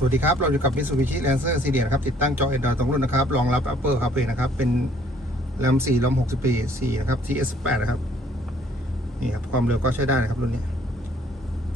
สวัสดีครับ เราอยู่กับ Mitsubishi Lancer c ี r นะครับ ติดตั้งจอ Android ตรงรุ่นนะครับ รองรับ Apple CarPlay นะครับ เป็น RAM 4 ROM 6ปี4นะครับ TS8 นะครับ นี่ครับ ความเร็วก็ใช้ได้นะครับรุ่นนี้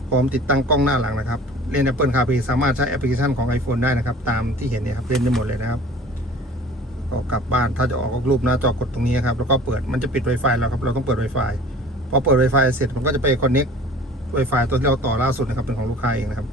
พร้อมติดตั้งกล้องหน้าหลังนะครับ เล่น Apple CarPlay สามารถใช้แอปพลิเคชันของ iPhone ได้นะครับ ตามที่เห็นเนี่ยครับ เล่นได้หมดเลยนะครับ ก็กลับบ้าน ถ้าจะออกรูปหน้าจอกดตรงนี้ครับ แล้วก็เปิด มันจะปิด Wi-Fi แล้วครับ เราต้องเปิด Wi-Fi พอเปิด Wi-Fi เสร็จ มันก็จะไป connect Wi-Fi ตัวที่เราต่อล่าสุดนะครับ เป็นของลูกค้าเองนะครับ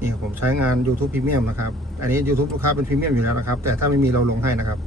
นี่ครับผมใช้งาน YouTube Premium นะครับ อันนี้ YouTube ลูกค้าเป็นพรีเมียมอยู่แล้วนะครับ แต่ถ้าไม่มีเราลงให้นะครับ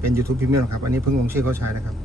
เป็น YouTube Premium นะครับ อันนี้เพิ่งลงชื่อเขาใช้นะครับ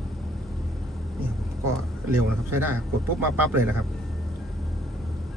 นี่ครับก็เร็วนะครับใช้ได้ กดปุ๊บมาปั๊บเลยนะครับ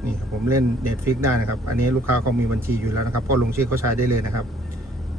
นี่ครับผมเล่น Netflix ได้นะครับ อันนี้ลูกค้าเขามีบัญชีอยู่แล้วนะครับ ก็ลงชื่อเขาใช้ได้เลยนะครับ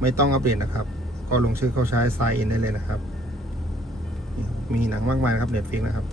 ไม่ต้องอัปเดตนะครับ ก็ลงชื่อเขาใช้ sign in ได้เลยนะครับมีหนังมากมายนะครับ Netflix นะครับ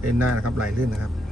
เล่นได้นะครับไหลลื่นนะครับนี่ครับ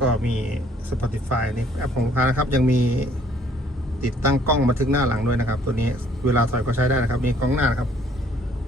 ก็มี Spotify นี่แอปของลูกค้านะครับ ยังมีติดตั้งกล้องบันทึกหน้าหลังด้วยนะครับ ตัวนี้เวลาถอยก็ใช้ได้นะครับนี่กล้องหน้านะครับ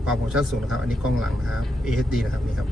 ความคมชัดสูงนะครับ อันนี้กล้องหลังนะครับ AHD นะครับนี่ครับ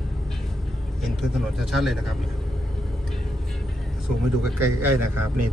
เห็นพื้นถนนชัดๆเลยนะครับสูงไปดูใกล้ๆนะครับนี่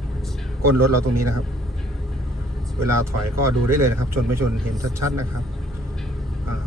ก้นรถเราตรงนี้นะครับ เวลาถอยก็ดูได้เลยนะครับ ชนไม่ชนเห็นชัดๆนะครับ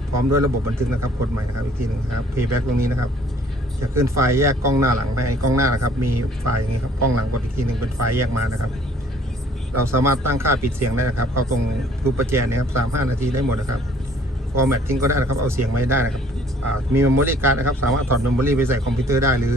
พร้อมด้วยระบบบันทึกนะครับกดใหม่นะครับอีกทีหนึงครับ Payback ตรงนี้นะครับ จะขึ้นไฟแยกกล้องหน้าหลังไปกล้องหน้านะครับ มีไฟอย่างนี้ครับกล้องหลังกดอีกทีหนึ่งเป็นไฟแยกมานะครับ เราสามารถตั้งค่าปิดเสียงได้นะครับ เข้าตรงรูปประแจเนี่ยครับสามห้านาทีได้หมดนะครับฟอร์แมตทิ้งก็ได้นะครับ เอาเสียงไว้ได้นะครับมีเมมโมรี่การ์ดนะครับ สามารถถอดเมมโมรี่ไปใส่คอมพิวเตอร์ได้หรือ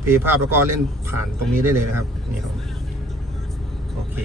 เพย์ภาพแล้วก็เล่นผ่านตรงนี้ได้เลยนะครับนี่ครับโอเค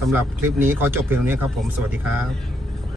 สำหรับคลิปนี้ขอจบเพียงเท่านี้ครับผมสวัสดีครับ